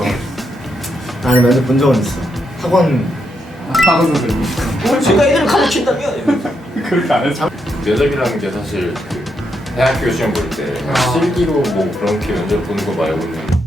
없어. 나는 면접 본 적은 있어. 학원 학원 선생님. 제가 애들을 가르친다면 그렇게 안 했어. 면접이라는 게 사실 그 대학교 시험 볼 때 실기로 뭐 그런 게 면접 보는 거 말고는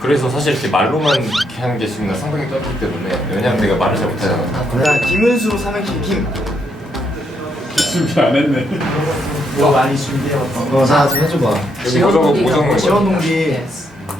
그래서 사실 이렇게 말로만 이렇게 하는 게 지금 나 상당히 떨리기 때문에 왜냐면 내가 말을 잘 못하잖아 나 김은수로 삼행시 김. 준비 안 했네. 뭐 많이 준비해봤던 거. 자, 좀 해줘봐. 여기 고정 시원 거 동기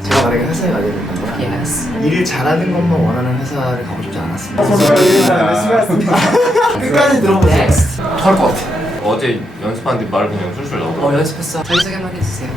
제가 만약에 회사에 가게 된다면 Yes. 일을 잘하는 것만 원하는 회사를 가고 싶지 않았습니다. 수고하셨습니다. 끝까지 들어보세요. Next. 할것 같아. 어제 연습하는데 말 그냥 술술 어 나오더라고 연습했어. 자기소개 한번 해주세요.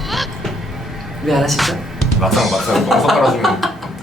왜 안 하시죠? 막상 막상 너무 섞어가지고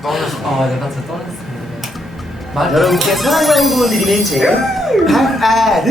떠올렸어 어 내가 더 떠났어. 말 여러분께 사랑하는 드리는 제가 한아르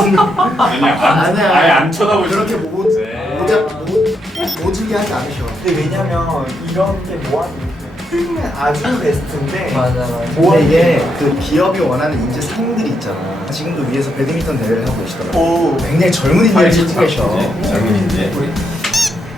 아니야. 아니야. 아예 안 쳐다보시. 그렇게 모 네. 모자 모 모질게 하지 않으셔. 근데 왜냐면 이런 게 뭐하는 면 아주 베스트인데 맞아 맞아. 근데 이게 그 기업이 원하는 인재 상들이 있잖아. 지금도 위에서 배드민턴 대회를 하고 계시더라고. 굉장히 젊은이들이 찍고 계셔. 젊은인데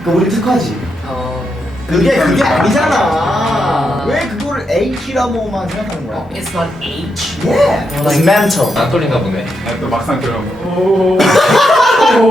그 우리 특화지. 어. 그게 그게 아. 아니잖아. 왜 그거를 H라고만 생각하는 거야? It's not H. Yeah. It's mental. 안 떨린가 보네 아, 또 막상 들어가면 오.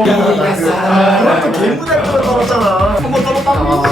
그것도 개무달 떨었잖아. 한번 떨었다고.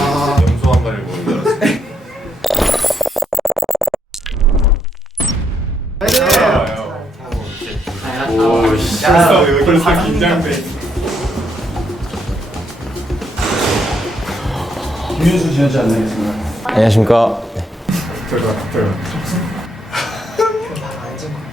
염소 한 마리를 보는 줄 알았어. 오 씨. 벌써 벌써 긴장돼. 김윤수 지원자 안내겠습니다. 안녕하십니까. 들어가 들어가.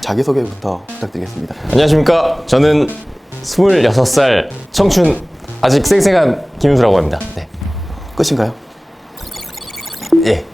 자기소개부터 부탁드리겠습니다. 안녕하십니까. 저는 26살 청춘 아직 쌩쌩한 김윤수라고 합니다. 네. 끝인가요? 예.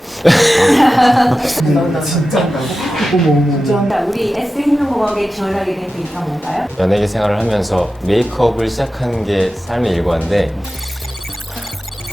자, 우리 S생명공학에 지원하게 된 계기가 뭔가요? 연예계 생활을 하면서 메이크업을 시작하는 게 삶의 일과인데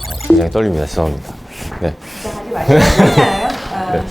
어, 굉장히 떨립니다. 죄송합니다. 네. 시작하지 마시고 괜찮아요? 어, 네.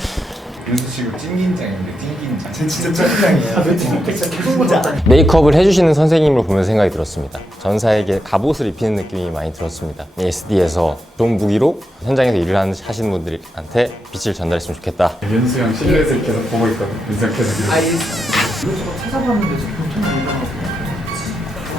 윤수 씨가 찐긴장인데 찐긴장. 진짜 짝짝이야. 진짜 개무자. 메이크업을 해주시는 선생님을 보면서 생각이 들었습니다. 전사에게 갑옷을 입히는 느낌이 많이 들었습니다. SD에서 좋은 무기로 현장에서 일을 하는- 하시는 분들한테 빛을 전달했으면 좋겠다. 윤수 형 실루엣을 계속 보고 있거든. 윤수 계속 이렇게. 아이 이것저것 찾아봤는데 좀 보통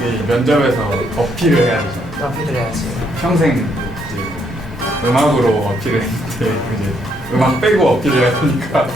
이게 면접에서 어필을 해야 되잖아. 나피들 해야지. 평생 이제 음악으로 어필을 했는데 이제 음악 빼고 어필을 해야 되니까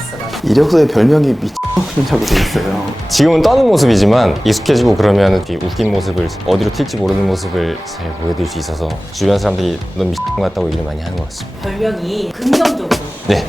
이력서에 별명이 미친이라고 돼 있어요. 지금은 떠는 모습이지만 익숙해지고 그러면 웃긴 모습을 어디로 튈지 모르는 모습을 잘 보여드릴 수 있어서 주변 사람들이 넌 미친 같다고 얘기를 많이 하는 것 같습니다. 별명이 긍정적으로 네.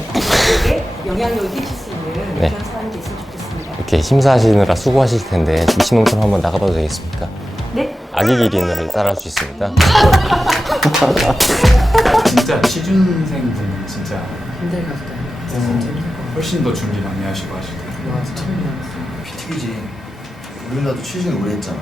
영향력을 끼칠 수 있는 네. 그런 사람이 됐으면 좋겠습니다. 이렇게 심사하시느라 수고하실 텐데 미친놈처럼 한번 나가봐도 되겠습니까? 네? 아기 기린을 따라할 수 있습니다. 진짜 취준생분은 진짜 힘들게 하시다. 진짜 힘들 거. 훨씬 더 준비 많이 하시고 하시고 와 진짜 힘들어. PTV지. 우리 누나도 취준을 오래 했잖아.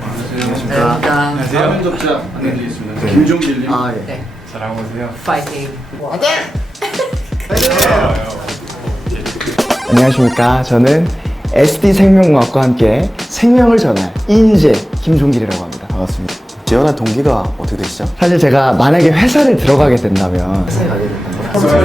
감사합니다. 안녕하세요 면접자 안내드리겠습니다 김종길님 아 예. 네. 잘하고 오세요 파이팅. 안녕하십니까. 저는 SD 생명공학과 함께 생명을 전할 인재 김종길이라고 합니다. 반갑습니다. 지원한 동기가 어떻게 되시죠? 사실 제가 만약에 회사를 들어가게 된다면 회사에 가게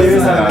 된다면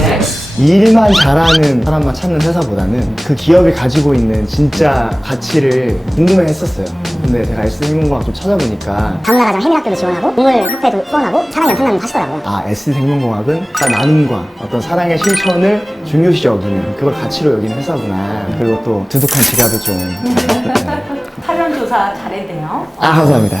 Next. 일만 잘하는 사람만 찾는 회사보다는 그 기업이 가지고 있는 진짜 가치를 궁금해 했었어요. 근데 제가 SD 생명공학 좀 찾아보니까 다문화가정 해밀학교도 지원하고 동물 학회도 후원하고 사랑의 연상나무 하시더라고요. 아, SD 생명공학은 나눔과 어떤 사랑의 실천을 중요시 여기는 그걸 가치로 여기는 회사구나. 그리고 또 두둑한 지갑을 좀. 네. 사전 조사 잘했네요. 아, 감사합니다.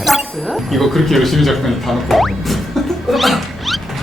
플러스 이거 그렇게 열심히 작성이 다 놓고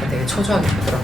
되게 초조하게 되더라고.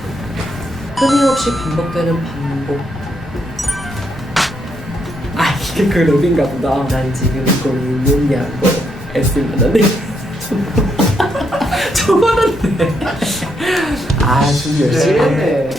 끊임없이 반복되는 반복. 아 이게 그 룰인가 보다. 난 지금 이거 있느냐고 애쓰면은 적어놨네. 아 준비 열심히 했네.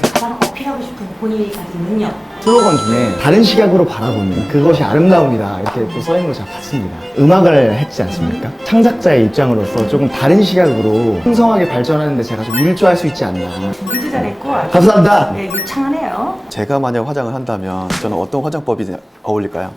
본인이 가진 능력. 슬로건 중에 다른 시각으로 바라보는 그것이 아름다움이다 이렇게 또 써있는 걸 제가 봤습니다. 음악을 했지 않습니까? 창작자의 입장으로서 조금 다른 시각으로 풍성하게 발전하는데 제가 좀 일조할 수 있지 않나. 준비도 잘했고 아주 감사합니다. 네, 유창하네요. 제가 만약 화장을 한다면 저는 어떤 화장법이 어울릴까요?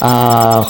아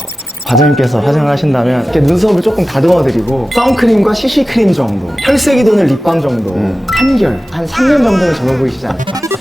과장님께서 화장을 하신다면 이렇게 눈썹을 조금 다듬어 드리고 선크림과 CC크림 정도 혈색이 도는 립밤 정도 한결 한 3년 정도는 젊어 보이시지 않을까 잘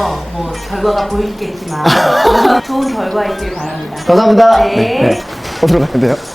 해서 뭐 결과가 보이겠지만 좋은 결과 있길 바랍니다. 감사합니다 네. 어디로 가야 돼요?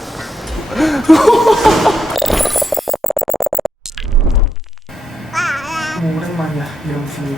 오랜만이야 이런 분위기.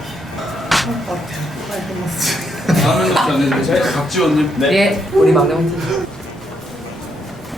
다음에는 저는 박지원님. 네, 우리 막내 홍팀.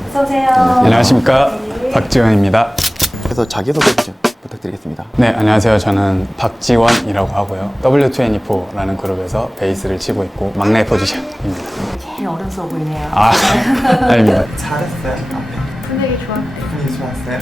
어서 오세요. 안녕하십니까 박지원입니다. 그래서 자기소개 좀 부탁드리겠습니다. 네 안녕하세요 저는 박지원이라고 하고요 W24라는 그룹에서 베이스를 치고 있고 막내 포지션입니다. 제일 어른스러워 보이네요. 아 아닙니다. 잘했어요. 분위기 좋았어요. 분위기 좋았어요.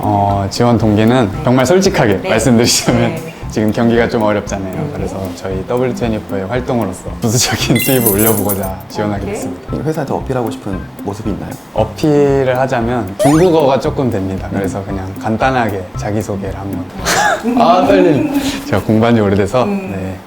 어, 지원 동기는 정말 솔직하게 네. 말씀드리자면 네. 지금 경기가 좀 어렵잖아요. 그래서 저희 W24의 활동으로서 부수적인 수입을 올려보고자 지원하게 오케이. 됐습니다. 회사한테 어필하고 싶은 모습이 있나요? 어필을 하자면 중국어가 조금 됩니다. 그래서 그냥 간단하게 자기소개를 한번. 아, 떨림. 제가 공부한 지 오래돼서. 네.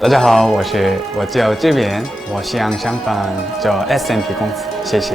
大家好，我是我叫志vien我想上班叫 S&P 公司，谢谢。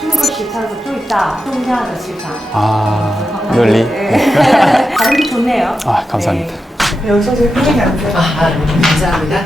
중국 시차에서 좀 있다. 동양의 시차. 아, 논리? 네. 발음이 좋네요. 아, 감사합니다. 네. 여기서 제일 편하게 앉아요. 아, 아 감사합니다.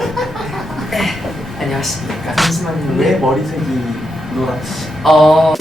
안녕하십니까. 잠시만요. 왜 머리색이 노랗지? 어,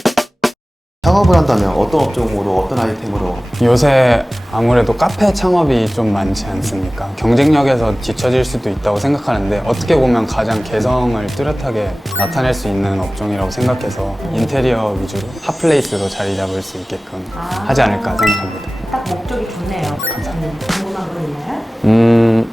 창업을 한다면 어떤 업종으로 어떤 아이템으로 요새 아무래도 카페 창업이 좀 많지 않습니까? 경쟁력에서 뒤처질 수도 있다고 생각하는데 어떻게 보면 가장 개성을 뚜렷하게 나타낼 수 있는 업종이라고 생각해서 인테리어 위주로 핫플레이스로 자리 잡을 수 있게끔 하지 않을까 생각합니다. 딱 목적이 좋네요. 음, 궁금한 거 있나요? 음,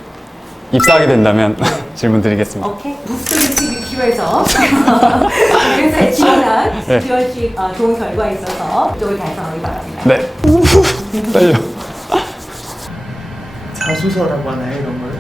입사하게 된다면 질문 드리겠습니다. 오케이. 부스트리식이 필요해서 그래서 지원한 네. 지원식 어, 좋은 결과 있어서 이쪽을 달성하기 바랍니다. 네. 떨려. 자소서라고 하나요 이런 걸?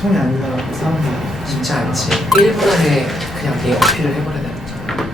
통이 아니더라고 사람들. 쉽지 않지. 1분 안에 그냥 내 어필을 해버려야 되는 거잖아.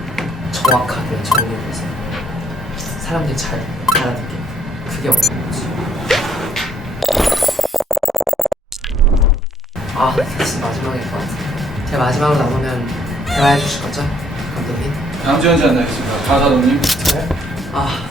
정확하게 정리해서 사람들이 잘 알아듣게. 그게 거지. 아, 진짜 마지막일 것 같아. 제가 마지막으로 남으면 대화해 주실 거죠? 감독님? 양지원 씨 안녕하십니까. 가사도님. 아,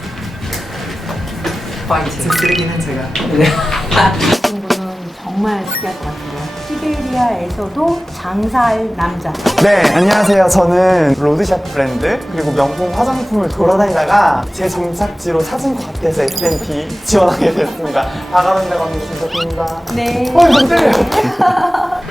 파이팅. 쓰레기는 제가. 이 친구는 정말 특이할 것 같아요. 시베리아에서도 장사할 남자. 네, 안녕하세요. 저는 로드샵 브랜드 그리고 명품 화장품을 돌아다니다가 제 정착지로 것 같아서 S&P 지원하게 됐습니다. 다가간다고 합니다. 김석입니다. 네. 어, 이거 때려.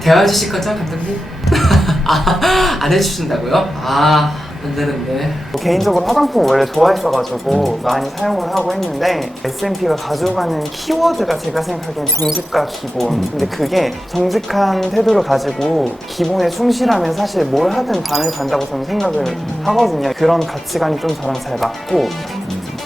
대화해 주실 거죠, 감독님? 아, 안 해주신다고요? 아, 안 되는데. 개인적으로 화장품 원래 좋아했어가지고 많이 사용을 하고 했는데 S&P가 가져가는 키워드가 제가 생각하기엔 정직과 기본. 근데 그게 정직한 태도를 가지고 기본에 충실하면 사실 뭘 하든 반을 간다고 저는 생각을 하거든요. 그런 가치관이 좀 저랑 잘 맞고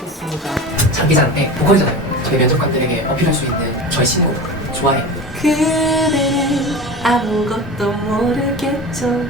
좋습니다. 장기자랑회 보컬이잖아요. 저희 면접관들에게 어필할 수 있는 저의 신곡 좋아해. 그대는 아무것도 모르겠죠.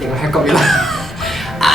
이걸 할 겁니다.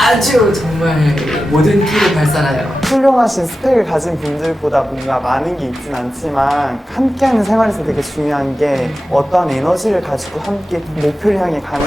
아주 정말 모든 끼를 발산하여 훌륭하신 스펙을 가진 분들보다 뭔가 많은 게 있진 않지만 함께하는 생활에서 되게 중요한 게 어떤 에너지를 가지고 함께 목표를 향해 가는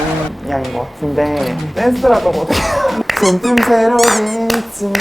양인 것 같은데 댄스라도 어떻게 손등 새로 있지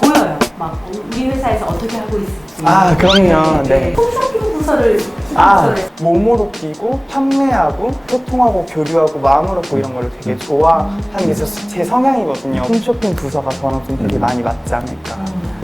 보여요. 막 우리 회사에서 어떻게 하고 있을지. 아 그럼요 네. 홈쇼핑 부서를 아, 부서를 몸으로 끼고 판매하고 소통하고 교류하고 마음으로 고 이런 거를 되게 좋아하는 게제 성향이거든요. 홈쇼핑 부서가 저랑 좀 되게 많이 맞지 않을까.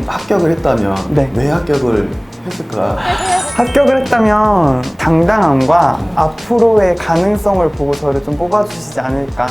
합격을 했다면 네. 왜 합격을 했을까? 합격을 했다면 당당함과 앞으로의 가능성을 보고 저를 좀 뽑아주시지 않을까.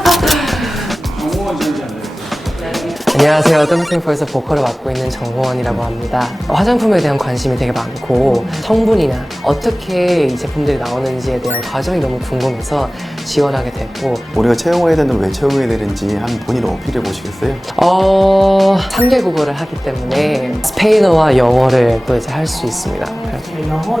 안녕하세요. 더블템포에서 보컬을 맡고 있는 정호원이라고 합니다. 화장품에 대한 관심이 되게 많고 성분이나 어떻게 이 제품들이 나오는지에 대한 과정이 너무 궁금해서 지원하게 됐고 우리가 채용을 해야 되는데 왜 채용해야 되는지 한번 본인 어필해 보시겠어요? 어... 3개 국어를 하기 때문에 스페인어와 영어를 또 이제 할 수 있습니다. 제가 영어로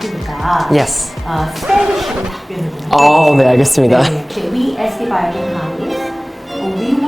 테니까 Yes. 아, 스페니쉬로 답변을 좀 어, 네, 알겠습니다. 네, 이렇게 We as the Violin House we would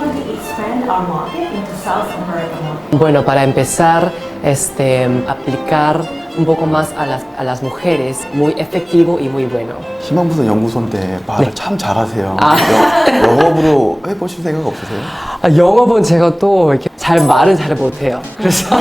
expand our market into South American market. Bueno, para empezar, este, aplicar un poco más a las, a las mujeres, muy efectivo y muy bueno. 희망부서 연구소인데 말을 참 잘하세요. 아. 영- 영업으로 해보실 생각 없으세요? 아, 영업은 제가 또 이렇게 잘 말은 잘 못해요. 그래서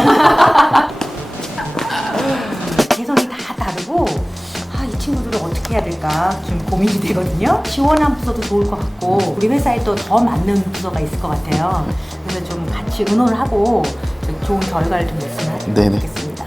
이 친구들을 어떻게 해야 될까 좀 고민이 되거든요. 지원한 부서도 좋을 것 같고 우리 회사에 또 더 맞는 부서가 있을 것 같아요. 그래서 좀 같이 의논을 하고 좀 좋은 결과를 좀 냈으면 네네. 좋겠습니다.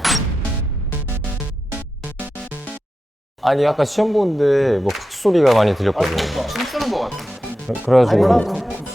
아니 아까 시험 보는데 뭐 소리가 많이 들렸거든요. 춤추는 것 같아. 그래가지고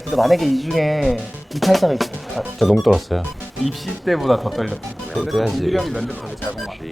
근데 만약에 이 중에 이탈자가 있어. 진짜 너무 떨었어요. 입시 때보다 더 떨렸어. 그래야지. 동길이 형이 면접하기 잘본 것 같아.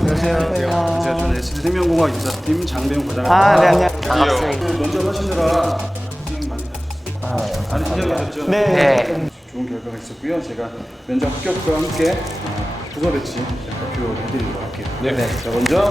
안녕하세요. 제가 저는 SD 생명공학 이사팀 장대용 과장. 아, 네, 안녕. 그 면접 하시느라 고생 많이 하셨습니다. 많이 긴장하셨죠? 네. 좋은 결과가 있었고요. 제가 면접 합격과 함께 어, 부서 배치 발표해드리도록 할게요. 네. 자, 먼저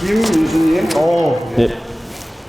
김윤수님. 예.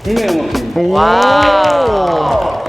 국내 영어팀. 와.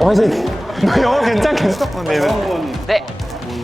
화이팅! 영어 괜찮겠어? 네. 정원님. 네.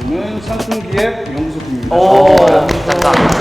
오늘은 삼성기획 영수팀입니다.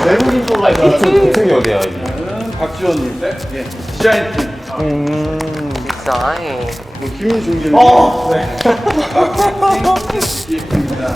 외국인 쪽으로 알고 특이 어디야? 오늘은 박지원님. 네. 예. 디자인팀. 디자인. 그리고 김준길. 어. 네. 기획팀입니다.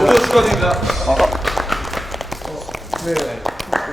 모두 축하드립니다.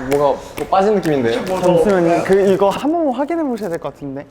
뭐가 뭐 빠진 느낌인데요? 잠시만요. 그 이거 한 번만 확인해 보셔야 될 것 같은데.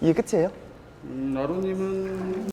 이게 끝이에요? 음, 나루님은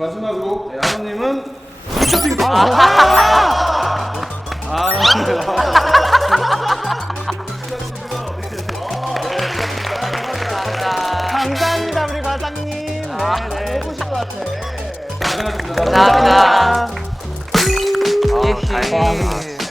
마지막으로 네, 아루님은 쇼핑. 아, 감사합니다, 우리 과장님. 네, 네. 해보실 것 같아. 감사합니다.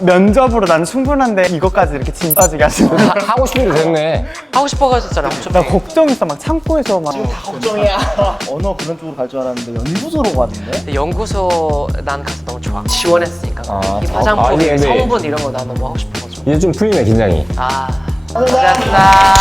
면접으로 난 충분한데 이것까지 이렇게 진 빠지게 하시는 하, 하고 싶은 게 됐네. 하고 싶어가지고 엄청 나 걱정했어 막 창고에서 막 걱정이야. 언어 그런 쪽으로 갈 줄 알았는데 연구소로 갔는데. 근데 연구소 난 가서 너무 좋아. 지원했으니까. 아, 이 아, 화장품, 아니, 근데- 성분 이런 거 나 너무 하고 싶어가지고. 이제 좀 풀리네 긴장이. 아, 감사합니다.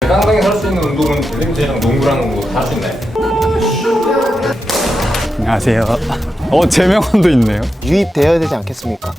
깡깡이 할수 있는 운동은 릴림제랑 농구랑 뭐다 할 수 있나요? 안녕하세요. 어, 제명원도 있네요. 유입되어야 되지 않겠습니까?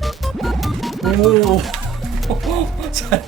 오. 잘.